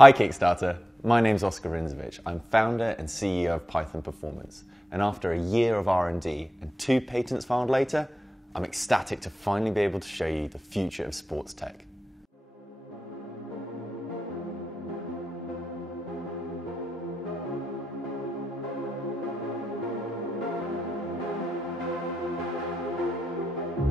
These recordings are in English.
Hi Kickstarter, my name's Oscar Rinzovich. I'm founder and CEO of Python Performance. And after a year of R&D and two patents filed later, I'm ecstatic to finally be able to show you the future of sports tech.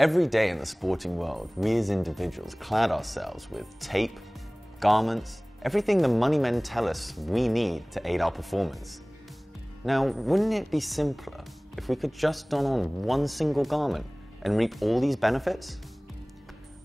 Every day in the sporting world, we as individuals clad ourselves with tape, garments, everything the money men tell us we need to aid our performance. Now, wouldn't it be simpler if we could just don on one single garment and reap all these benefits?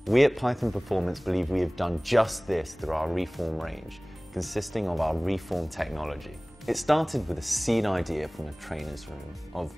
We at Python Performance believe we have done just this through our Reform range, consisting of our Reform technology. It started with a seed idea from a trainer's room of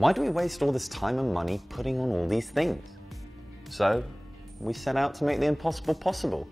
why do we waste all this time and money putting on all these things? So, we set out to make the impossible possible.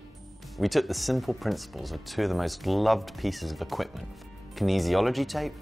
We took the simple principles of two of the most loved pieces of equipment, kinesiology tape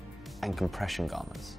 and compression garments.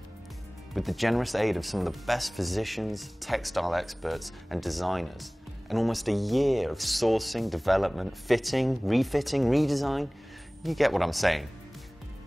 With the generous aid of some of the best physicians, textile experts, and designers, and almost a year of sourcing, development, fitting, refitting, redesign, you get what I'm saying.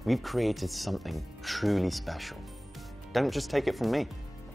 We've created something truly special. Don't just take it from me.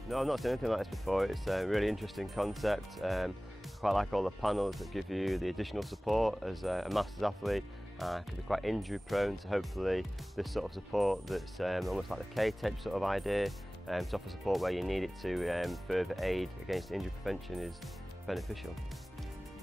No, I've not seen anything like this before. It's a really interesting concept. Um, quite like all the panels that give you the additional support as a, a masters athlete. Uh, can be quite injury prone, so hopefully this sort of support that's um, almost like the K-tape sort of idea um, to offer support where you need it to um, further aid against injury prevention is beneficial.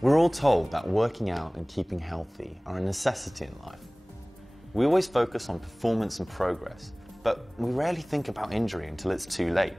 We're all told that working out and keeping healthy are a necessity in life. We always focus on performance and progress, but we rarely think about injury until it's too late.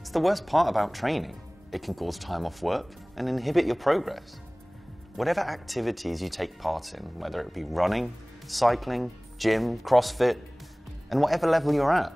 It's the worst part about training. It can cause time off work and inhibit your progress. Whatever activities you take part in, whether it be running, cycling, gym, CrossFit, and whatever level you're at,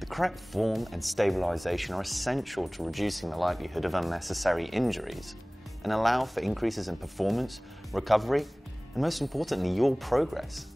the correct form and stabilization are essential to reducing the likelihood of unnecessary injuries and allow for increases in performance, recovery, and most importantly, your progress.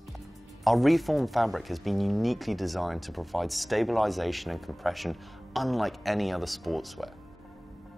Our Reform fabric has been uniquely designed to provide stabilization and compression unlike any other sportswear.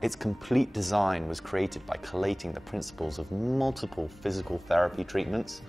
Its complete design was created by collating the principles of multiple physical therapy treatments,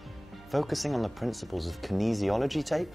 focusing on the principles of kinesiology tape,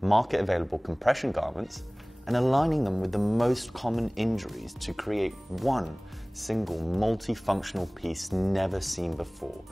market available compression garments, and aligning them with the most common injuries to create one single multifunctional piece never seen before.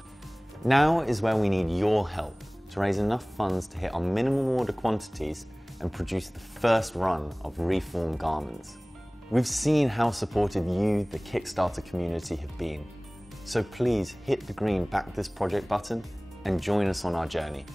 Now is where we need your help to raise enough funds to hit our minimum order quantities and produce the first run of Reform garments. We've seen how supportive you, the Kickstarter community, have been. So please hit the green back this project button and join us on our journey.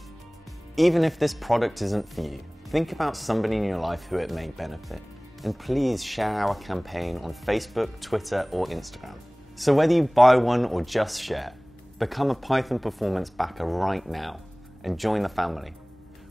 Even if this product isn't for you, think about somebody in your life who it may benefit. And please share our campaign on Facebook, Twitter, or Instagram. So whether you buy one or just share, become a Python Performance backer right now and join the family.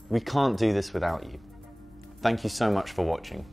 We can't do this without you. Thank you so much for watching.